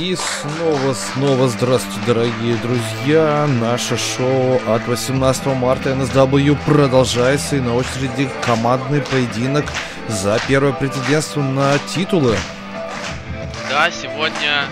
И снова, снова здравствуйте, дорогие друзья. Наше шоу от 18 марта NSW продолжается. И на очереди командный поединок за первое претендентство на титулы. Да, сегодня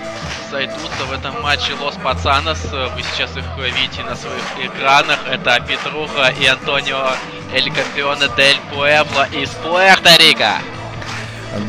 сойдутся в этом матче Лос Пацанос. Вы сейчас их видите на своих экранах. Это Петруха и Антонио Эль Кампиона Дель Пуэбло из Пуэрто-Рико.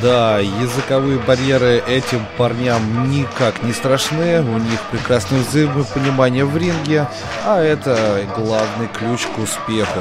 Да, языковые барьеры этим парням никак не страшны, у них прекрасное взаимопонимание в ринге, а это главный ключ к успеху.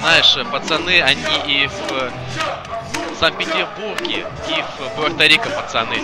Знаешь, пацаны, они и в Санкт-Петербурге, и в Пуэрто-Рико пацаны.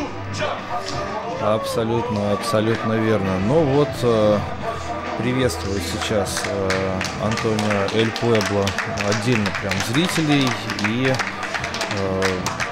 Абсолютно, абсолютно верно. Ну вот, э, приветствую сейчас э, Антонио Эль Пуэбло, отдельно прям зрителей и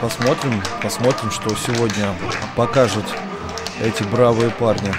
посмотрим, посмотрим, что сегодня покажут эти бравые парни.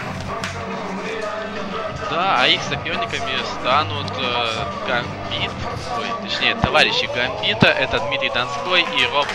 Да, а их соперниками станут э, Гамбит, ой, точнее, товарищи Гамбита, это Дмитрий Донской и Роб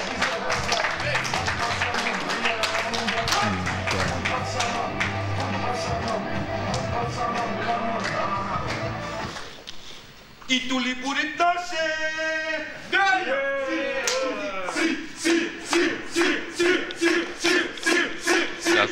y tu lipuritase.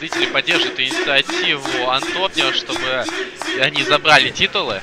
Зрители поддержат инициативу Антонио, чтобы они забрали титулы.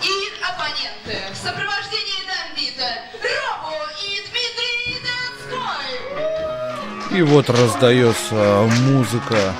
И их оппоненты в сопровождении Дамбита, Робу и Дмитрий Донской. И вот раздается музыка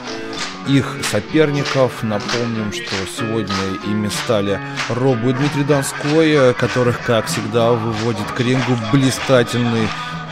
их соперников. Напомним, что сегодня ими стали Робу и Дмитрий Донской, которых, как всегда, выводит к рингу блистательный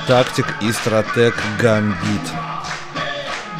тактик и стратег Гамбит.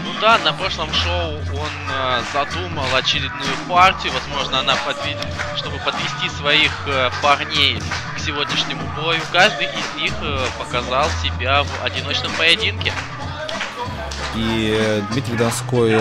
Ну да, на прошлом шоу он э, задумал очередную партию, возможно, она подведет, чтобы подвести своих э, парней к сегодняшнему бою. Каждый из них э, показал себя в одиночном поединке. И Дмитрий Донской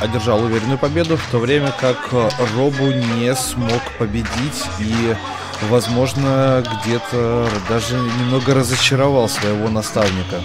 одержал уверенную победу, в то время как Робу не смог победить и, возможно, где-то даже немного разочаровал своего наставника.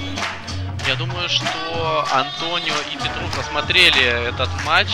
Я думаю, что Антонио и Петруха смотрели этот матч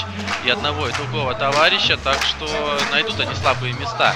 и одного и другого товарища, так что найдут они слабые места.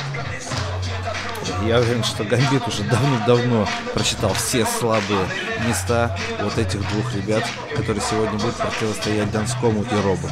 Я уверен, что Гамбит уже давно-давно прочитал все слабые места вот этих двух ребят, которые сегодня будут противостоять Донскому и Робу.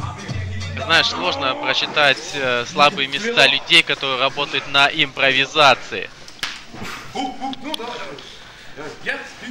Знаешь, сложно прочитать э, слабые места людей, которые работают на импровизации.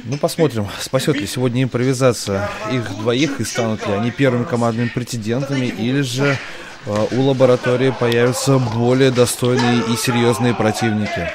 Ну, посмотрим, спасет ли сегодня импровизация их двоих и станут ли они первыми командными претендентами, или же э, у лаборатории появятся более достойные и серьезные противники.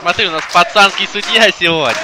Смотри, у нас пацанский судья сегодня.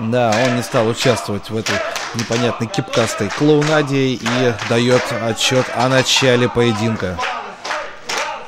Да, он не стал участвовать в этой непонятной кипкастой клоунаде и дает отчет о начале поединка.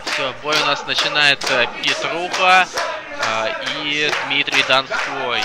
Все, бой у нас начинает э, Петруха э, и Дмитрий Донской.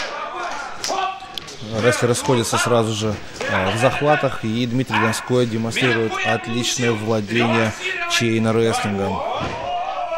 Рестлеры сходятся сразу же э, в захватах, и Дмитрий Донской демонстрирует отличное владение чейн-рестлингом.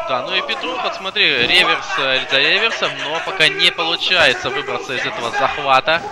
Да, ну и Петруха, смотри, реверс э, за реверсом, но пока не получается выбраться из этого захвата.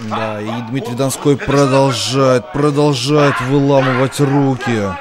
Да, и Дмитрий Донской продолжает, продолжает выламывать руки.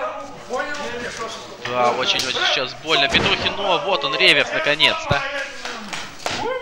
Да, очень-очень сейчас больно. Петрухи, но вот он, реверс наконец-то.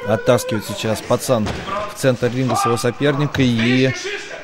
Оттаскивает сейчас пацан в центр ринга своего соперника и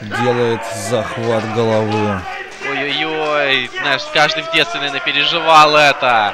делает захват головы. Ой-ой-ой, знаешь, каждый в детстве, наверное, переживал это.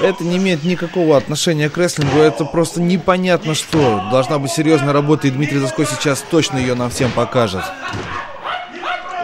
Это не имеет никакого отношения к рестлингу, это просто непонятно что. Должна быть серьезная работа, и Дмитрий Донской сейчас точно ее нам всем покажет.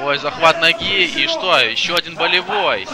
Ой, захват ноги, и что, еще один болевой.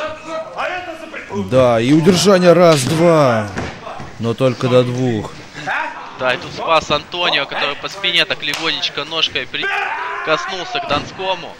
Да, и удержание раз-два, но только до двух. Да, и тут спас Антонио, который по спине так легонечко ножкой прикоснулся к Донскому.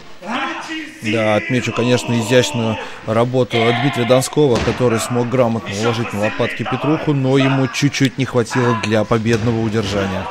Да, отмечу, конечно, изящную работу Дмитрия Донского, который смог грамотно уложить на лопатки Петруху, но ему чуть-чуть не хватило для победного удержания.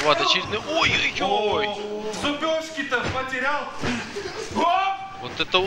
Ну вот очередной... Ой-ой-ой! Зубежки-то потерял. Вот это...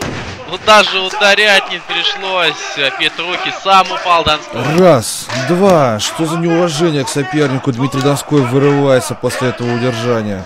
Вот даже ударять не пришлось. Петрухи сам упал Донской. Раз, два, что за неуважение к сопернику Дмитрий Донской вырывается после этого удержания.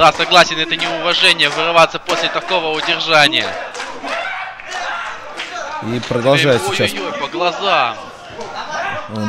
Да, согласен, это неуважение вырываться после такого удержания. И продолжает сейчас. Ой-ой-ой, по глазам.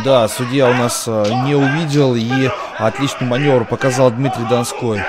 Да, судья у нас э, не увидел и отличный маневр показал Дмитрий Донской.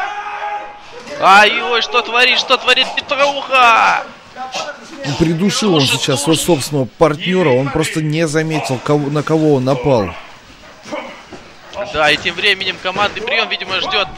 Ай-ой, что творит, что творит Петруха? Придушил он сейчас своего собственного партнера, он просто не заметил, кого, на кого он напал. Да, и тем временем командный прием, видимо, ждет.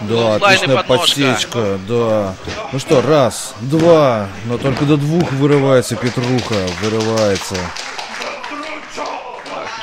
Да, Слайд отличная подножка. подсечка, да. Ну что, раз, два, но только до двух вырывается Петруха, вырывается.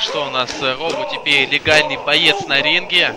Что у нас, э, Робу теперь легальный боец на ринге.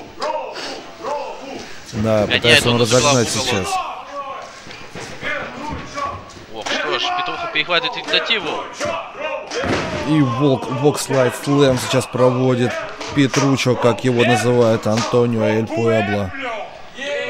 Да, Гоняет пытается он разогнать сейчас. Ох, что ж, Петруха перехватывает инициативу. И волк, бокслайд слэм сейчас проводит Петручо, как его называют, Антонио Эль Пуэбло.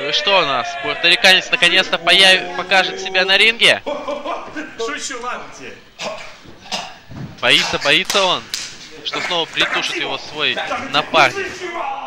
Ну и что у нас? Пуэрториканец наконец-то появ... покажет себя на ринге? Шучу, ладно тебе. Боится, боится он, что снова притушит его свой напарник.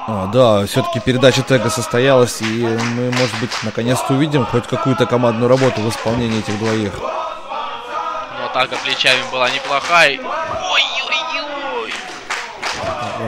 А, да, все-таки передача тега состоялась, и мы, может быть, наконец-то увидим хоть какую-то командную работу в исполнении этих двоих. Но атака плечами была неплохая. Ой-ой-ой!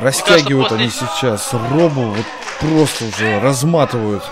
Растягивают после- они сейчас Робу, вот просто уже разматывают.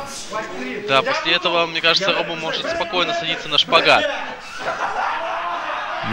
Да, после этого, мне кажется, Робу может спокойно садиться на шпагат.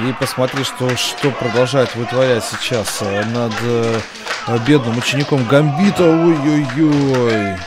И посмотри, что, что продолжает вытворять сейчас э, над э, бедным учеником Гамбита. Ой-ой-ой.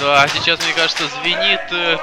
Да, сейчас, мне кажется, звенит э,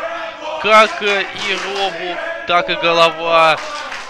как э, и Робу, так и голова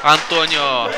Антонио.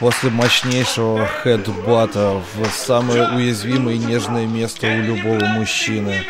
После мощнейшего хедбата в самое уязвимое и нежное место у любого мужчины.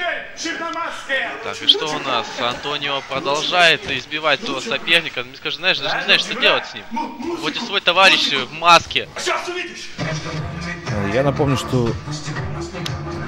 Так, и что у нас? Антонио продолжает избивать своего соперника. Мне скажи, знаешь, даже не знаешь, что делать с ним. Вот и свой товарищ в маске. Сейчас увидишь. Э, Я напомню, что...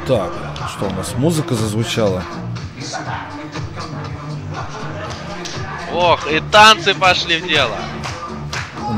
Так, что у нас? Музыка зазвучала. Ох, и танцы пошли в дело.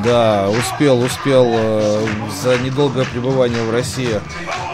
Да, успел, успел э, за недолгое пребывание в России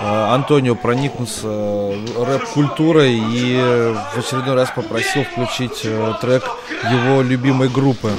Антонио проникнуться э, рэп-культурой и э, в очередной раз попросил включить э, трек его любимой группы.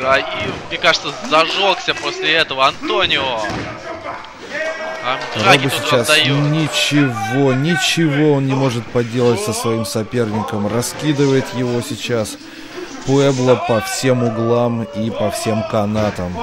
Да, и, мне кажется, зажегся после этого Антонио. А Робо сейчас ничего, ничего он не может поделать со своим соперником. Раскидывает его сейчас Пуэбло по всем углам и по всем канатам.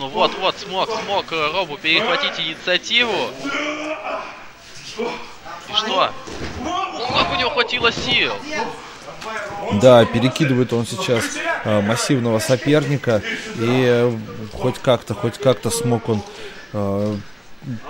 Ну вот-вот, смог, смог э, Робу перехватить инициативу. И что? Как у него хватило сил. Да, перекидывает он сейчас э, массивного соперника и э, хоть как-то, хоть как-то смог он э,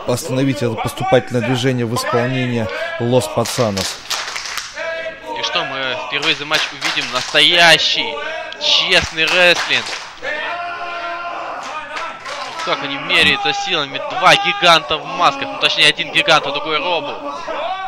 остановить это поступательное движение в исполнении Лос Пацанос. И что, мы впервые за матч увидим настоящий, честный рестлинг. Как они меряются силами. Два гиганта в масках. Ну, точнее, один гигант, а другой робу.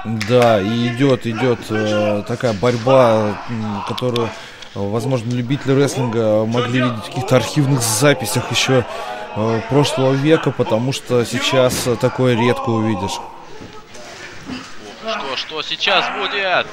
Да, и идет, идет э, такая борьба, м, которую, э, возможно, любители рестлинга могли видеть в каких-то архивных записях еще э, прошлого века, потому что сейчас э, такое редко увидишь. Что, что сейчас будет?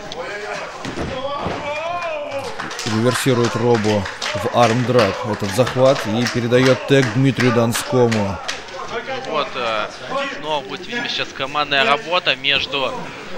Реверсирует Робо в армдраг этот захват и передает тег Дмитрию Донскому. Вот, э, снова будет, видимо, сейчас командная работа между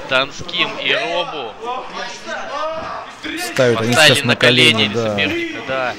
Донским и Робу. Ставят они сейчас на колени, да. соперника, да.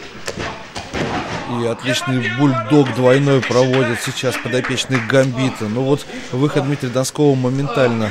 И отличный бульдог двойной проводит сейчас подопечный Гамбита. Ну вот выход Дмитрия Донского моментально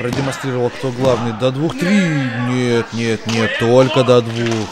продемонстрировал, кто главный. До двух-три? Нет, нет, нет, только до двух.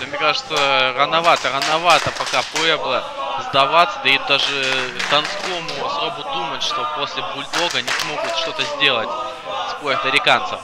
Да, мне кажется, рановато, рановато пока Пуэбло сдаваться, да и даже Донскому с Робу думать, что после Бульдога не смогут что-то сделать с пуэрториканцем.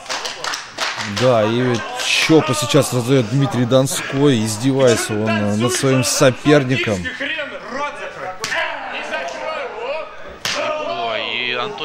Да, и Чопа сейчас раздает Дмитрий Донской, издевается он над своим соперником.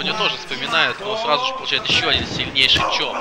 Антонио тоже вспоминает, но сразу же получает еще один сильнейший чоп.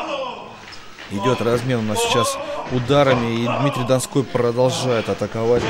Идет размен у нас сейчас ударами, и Дмитрий Донской продолжает атаковать,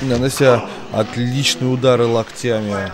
нанося отличные удары локтями.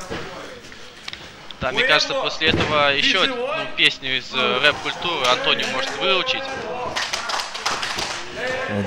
Да, мне кажется, после этого еще одну песню из э, рэп-культуры Антонио может выучить.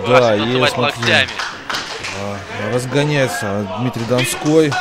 Да, смотри, локтями. а, разгоняется Дмитрий Донской.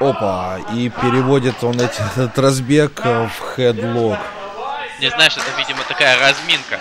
Опа, и переводит он этот разбег в хедлок. Не знаешь, это, видимо, такая разминка.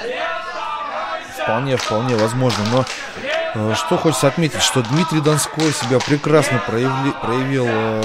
Вполне, вполне возможно. Но э, что хочется отметить, что Дмитрий Донской себя прекрасно проявли- проявил э,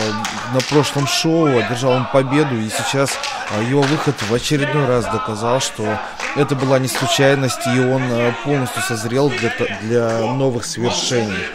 на прошлом шоу, одержал он победу, и сейчас э, его выход в очередной раз доказал, что это была не случайность, и он э, полностью созрел для, для новых свершений.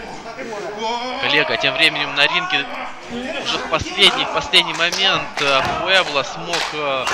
Коллега, тем временем на ринге уже в последний, в последний момент э, Пуэбло смог э,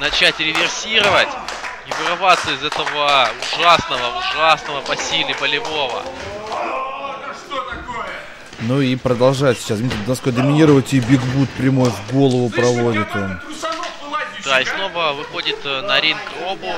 начать реверсировать и вырываться из этого ужасного, ужасного по силе болевого. Ну и продолжает сейчас Дмитрий Донской доминировать, и бигбут прямой в голову проводит он. Да, и снова выходит э, на ринг Робу.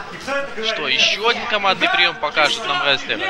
Что, еще один командный прием покажет нам рестлер?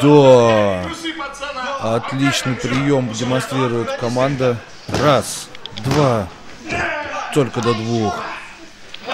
Да, отличный прием демонстрирует команда. Раз, два, только до двух.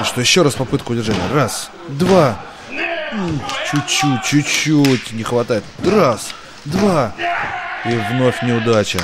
И что, еще раз попытка удержания. Раз, два, чуть-чуть, чуть-чуть не хватает. Раз, два, и вновь неудача.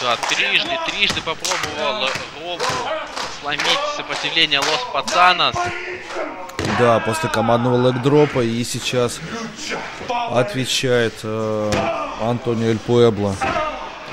Да, трижды, трижды попробовал Робу сломить сопротивление Лос Пацанас. Да, после командного лэгдропа и сейчас отвечает э, Антонио Эль Пуэбло.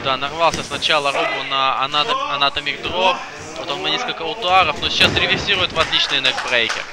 Да, нарвался сначала Робу на анатом- анатомик дроп, потом на несколько ударов, но сейчас реверсирует в отличный некбрейкер.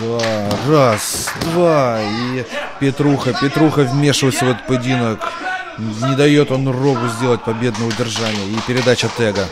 Да, раз, два, и Петруха, Петруха вмешивается в этот поединок. Не дает он Робу сделать победное удержание и передача тега.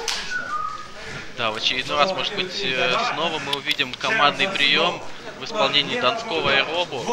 Да, в очередной раз, может быть, э, снова мы увидим командный прием в исполнении Донского и Робу.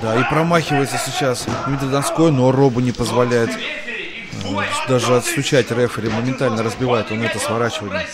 Да, и промахивается сейчас Дмитрий Донской, но Робу не позволяет э, даже отстучать рефери. Моментально разбивает он это сворачивание.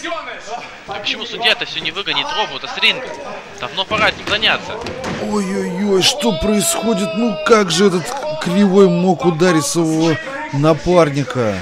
А почему судья-то все не выгонит Робу-то с ринга? Давно пора этим заняться. Ой-ой-ой, что происходит? Ну как же этот кривой мог ударить своего напарника?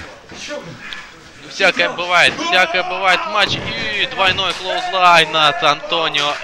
Всякое бывает, всякое бывает в матче. И двойной клоузлайн от Антонио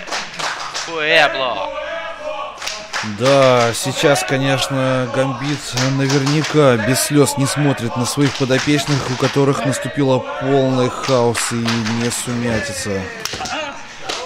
Пуэбло. Да, сейчас, конечно, Гамбит наверняка без слез не смотрит на своих подопечных, у которых наступила полный хаос и не сумятица.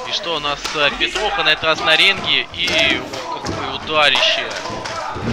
И что у нас э, Петруха на этот раз на ринге и какое ударище.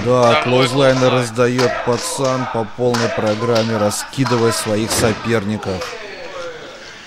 Да, клоузлайн. раздает пацан по полной программе, раскидывая своих соперников.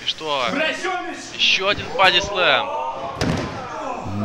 И что? Еще один пади слэм.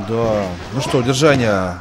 Да. Ну что, удержание.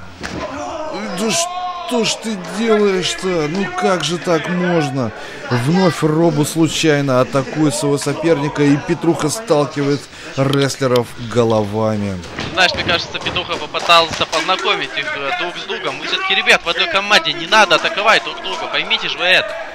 Да что ж ты делаешь-то? Ну как же так можно? Вновь Робу случайно атакует своего соперника, и Петруха сталкивает рестлеров головами. Знаешь, мне кажется, Петруха попытался познакомить их э, друг с другом. Мы все-таки, ребят, в одной команде не надо атаковать друг друга, поймите же вы это.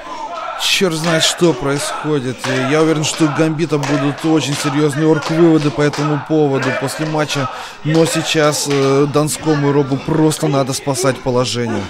Черт знает, что происходит. И я уверен, что у Гамбита будут очень серьезные орг-выводы по этому поводу после матча. Но сейчас э, Донскому и Робу просто надо спасать положение.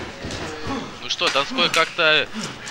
Ну что, Донской как-то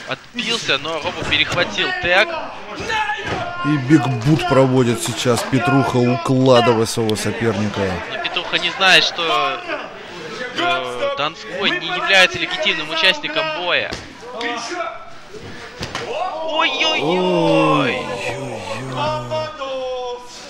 отбился, но Робу перехватил тег. И Биг Бут проводит сейчас Петруха, укладывая своего соперника. Но Петруха не знает, что э, Донской не является легитимным участником боя. Ой-ой-ой!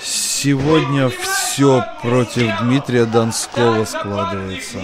Сегодня все против Дмитрия Донского складывается.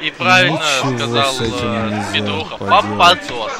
И правильно Ничего сказал с этим э, Петруха. поделать. Пападос.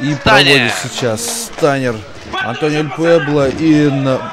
И Станя. проводит сейчас Станер, Антонио Пуэбло и на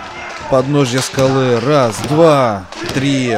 подножье скалы. Раз, два, три.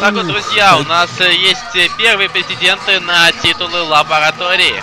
Так вот, друзья, у нас э, есть э, первые претенденты на титулы лаборатории.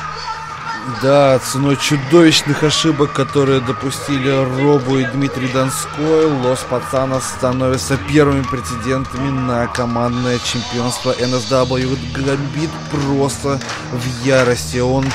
Да, ценой чудовищных ошибок, которые допустили Робу и Дмитрий Донской, Лос Пацанос становятся первыми претендентами на командное чемпионство NSW. Гамбит просто в ярости. Он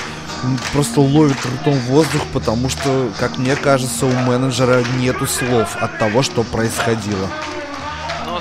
просто ловит ртом воздух, потому что, как мне кажется, у менеджера нету слов от того, что происходило.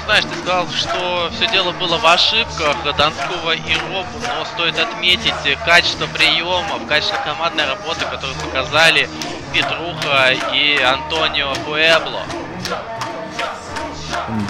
Знаешь, ты сказал, что все дело было в ошибках Донского и Робу, но стоит отметить качество приемов, качество командной работы, которую показали Петруха и Антонио Пуэбло.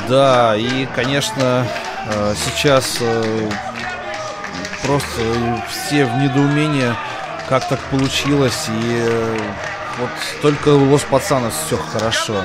Да, и, конечно, э, сейчас э, просто все в недоумении, как так получилось, и э, вот только у Лос Пацанов все хорошо.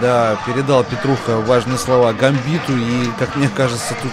Да, передал Петруха важные слова Гамбиту, и, как мне кажется, тут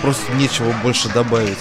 просто нечего больше добавить.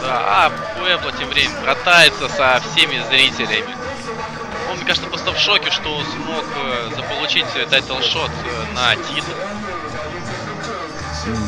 Да, а Пуэбло тем временем братается со всеми зрителями. Он, мне кажется, просто в шоке, что смог э, заполучить title shot э, на титул.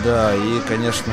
Да, и, конечно,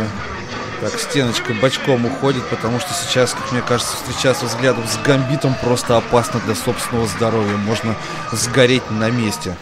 так, стеночка бочком уходит, потому что сейчас, как мне кажется, встречаться взглядом с гамбитом просто опасно для собственного здоровья. Можно сгореть на месте.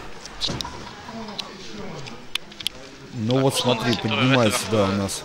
Ну так, вот смотри, поднимается, да, у нас.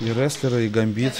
И рестлеры, и гамбит.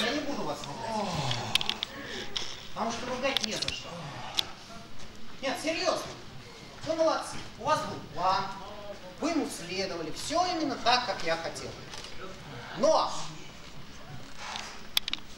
Так, как я хотел. Но!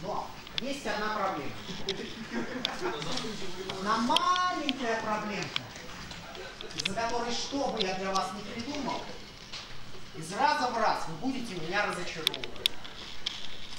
Но! Есть одна проблема. Одна маленькая проблемка, из-за которой, что бы я для вас не придумал, из раза в раз вы будете меня разочаровывать.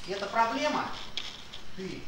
И эта проблема, ты,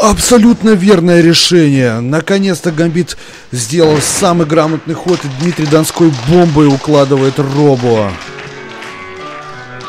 Абсолютно верное решение. Наконец-то Гамбит сделал самый грамотный ход, и Дмитрий Донской бомбой укладывает Робо.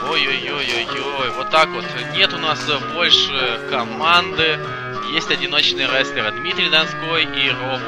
Ой-ой-ой-ой-ой, вот так вот. Нет у нас больше команды. Есть одиночные рестлеры Дмитрий Донской и Робу.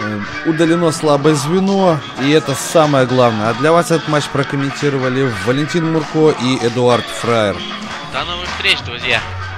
Э, удалено слабое звено, и это самое главное. А для вас этот матч прокомментировали Валентин Мурко и Эдуард Фраер. До новых встреч, друзья!